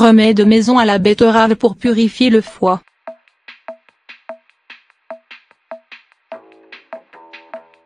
Remède maison à la betterave pour purifier le foie.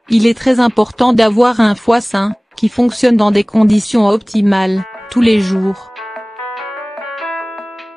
Il est très important d'avoir un foie sain, qui fonctionne dans des conditions optimales, tous les jours.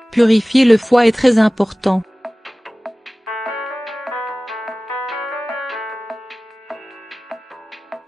Purifier le foie est très important.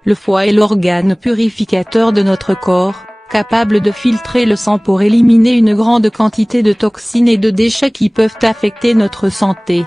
Le foie est l'organe purificateur de notre corps, capable de filtrer le sang pour éliminer une grande quantité de toxines et de déchets qui peuvent affecter notre santé.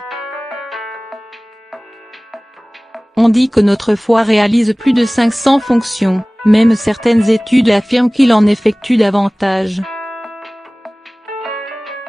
On dit que notre foie réalise plus de 500 fonctions, même certaines études affirment qu'il en effectue davantage.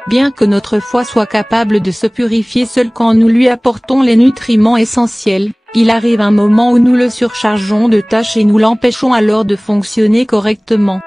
Bien que notre foie soit capable de se purifier seul quand nous lui apportons les nutriments essentiels, il arrive un moment où nous le surchargeons de tâches et nous l'empêchons alors de fonctionner correctement.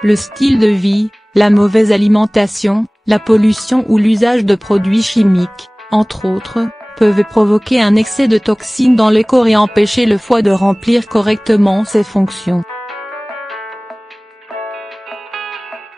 Le style de vie, la mauvaise alimentation, la pollution ou l'usage de produits chimiques, entre autres, peuvent provoquer un excès de toxines dans le corps et empêcher le foie de remplir correctement ses fonctions.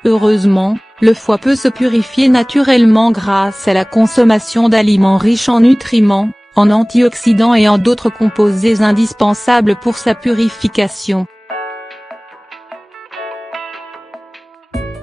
Heureusement, le foie peut se purifier naturellement grâce à la consommation d'aliments riches en nutriments, en antioxydants et en d'autres composés indispensables pour sa purification.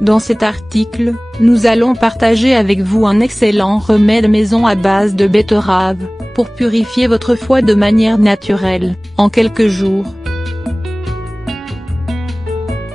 Dans cet article, nous allons partager avec vous un excellent remède maison à base de betterave, pour purifier votre foie de manière naturelle, en quelques jours.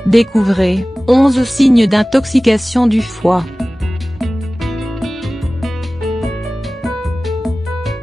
Découvrez, 11 signes d'intoxication du foie.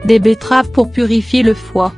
Des betteraves pour purifier le foie.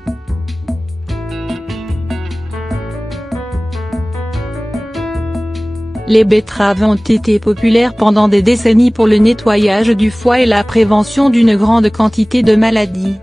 Les betteraves ont été populaires pendant des décennies pour le nettoyage du foie et la prévention d'une grande quantité de maladies.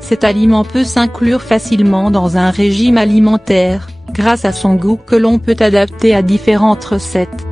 Cet aliment peut s'inclure facilement dans un régime alimentaire, grâce à son goût que l'on peut adapter à différentes recettes.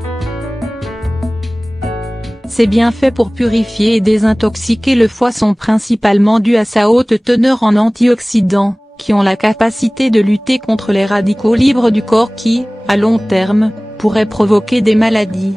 Ces bienfaits pour purifier et désintoxiquer le foie sont principalement dus à sa haute teneur en antioxydants qui ont la capacité de lutter contre les radicaux libres du corps qui, à long terme, pourraient provoquer des maladies.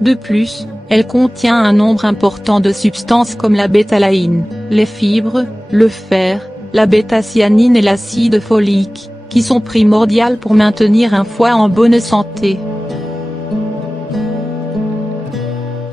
De plus, elle contient un nombre important de substances comme la bétalaïne, les fibres, le fer, la bétacyanine et l'acide folique, qui sont primordiales pour maintenir un foie en bonne santé.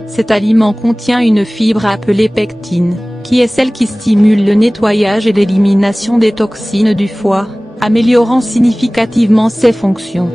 Cet aliment contient une fibre appelée pectine, est celle qui stimule le nettoyage et l'élimination des toxines du foie, améliorant significativement ses fonctions.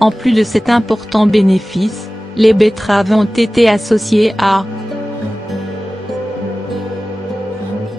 En plus de cet important bénéfice, les betteraves ont été associées à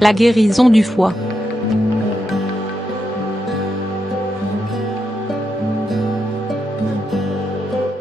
la guérison du foie.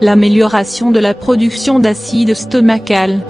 L'amélioration de la production d'acide stomacal.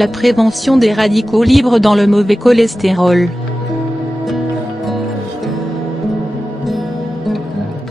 La prévention des radicaux libres dans le mauvais cholestérol.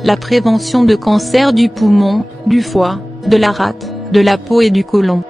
La prévention de cancer du poumon, du foie, de la rate, de la peau et du côlon.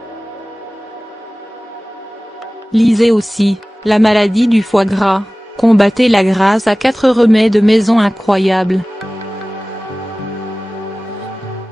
Lisez aussi, la maladie du foie gras, combattez-la grâce à quatre remèdes maison incroyables.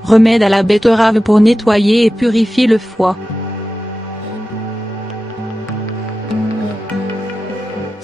Remède à la betterave pour nettoyer et purifier le foie.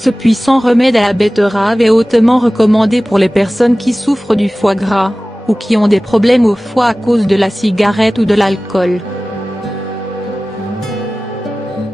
Ce puissant remède à la betterave est hautement recommandé pour les personnes qui souffrent du foie gras, ou qui ont des problèmes au foie à cause de la cigarette ou de l'alcool.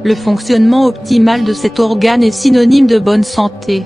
Le fonctionnement optimal de cet organe est synonyme de bonne santé.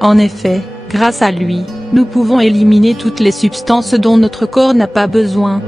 En effet, grâce à lui, nous pouvons éliminer toutes les substances dont notre corps n'a pas besoin.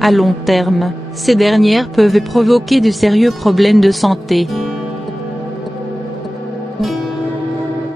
À long terme, ces dernières peuvent provoquer de sérieux problèmes de santé.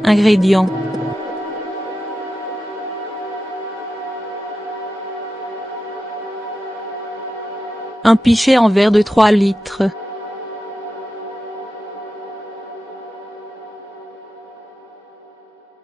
Ingrédients Un pichet en verre de 3 litres.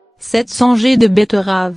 « 700 g de betterave.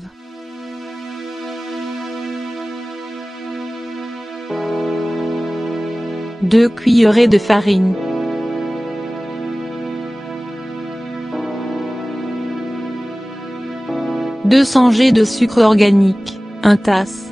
2 cuillerées de farine. « 200 g de sucre organique, 1 tasse. «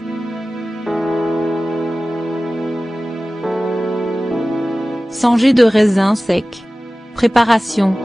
100 g de raisin sec. Préparation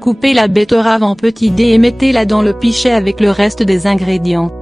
Coupez la betterave en petits dés et mettez-la dans le pichet avec le reste des ingrédients.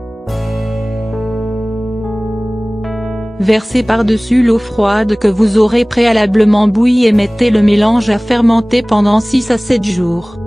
Versez par-dessus l'eau froide que vous aurez préalablement bouillie et mettez le mélange à fermenter pendant 6 à 7 jours.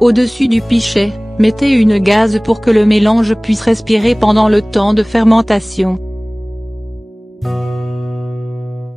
Au-dessus du pichet, mettez une gaze pour que le mélange puisse respirer pendant le temps de fermentation.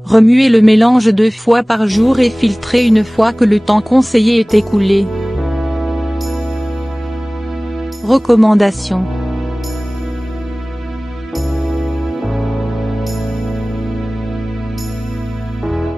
Remuez le mélange deux fois par jour et filtrez une fois que le temps conseillé est écoulé. Recommandation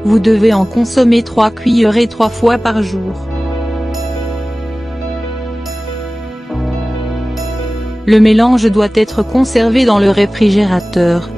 Vous devez en consommer 3 cuillerées 3 fois par jour. Le mélange doit être conservé dans le réfrigérateur.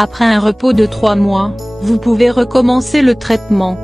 Après un repos de 3 mois, vous pouvez recommencer le traitement.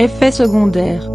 Effet secondaire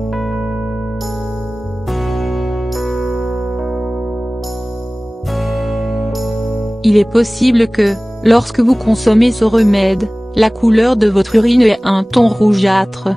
Il est possible que, lorsque vous consommez ce remède, la couleur de votre urine ait un ton rougeâtre.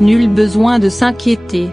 Nul besoin de s'inquiéter.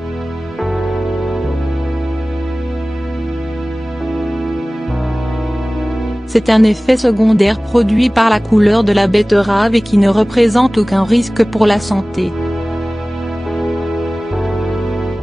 C'est un effet secondaire produit par la couleur de la betterave et qui ne représente aucun risque pour la santé.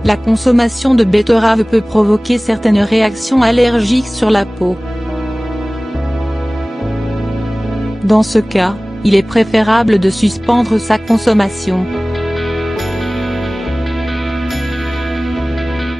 La consommation de betterave peut provoquer certaines réactions allergiques sur la peau. Dans ce cas, il est préférable de suspendre sa consommation.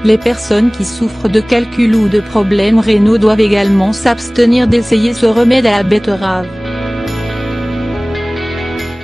Les personnes qui souffrent de calcul ou de problèmes rénaux doivent également s'abstenir d'essayer ce remède à la betterave.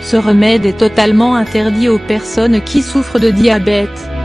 Ce remède est totalement interdit aux personnes qui souffrent de diabète.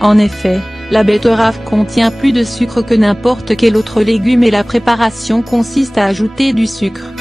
En effet, la betterave contient plus de sucre que n'importe quel autre légume et la préparation consiste à ajouter du sucre.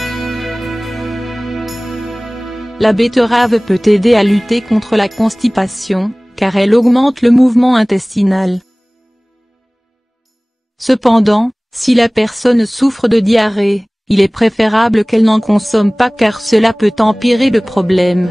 La betterave peut aider à lutter contre la constipation, car elle augmente le mouvement intestinal. Cependant, si la personne souffre de diarrhée, il est préférable qu'elle n'en consomme pas car cela peut empirer le problème.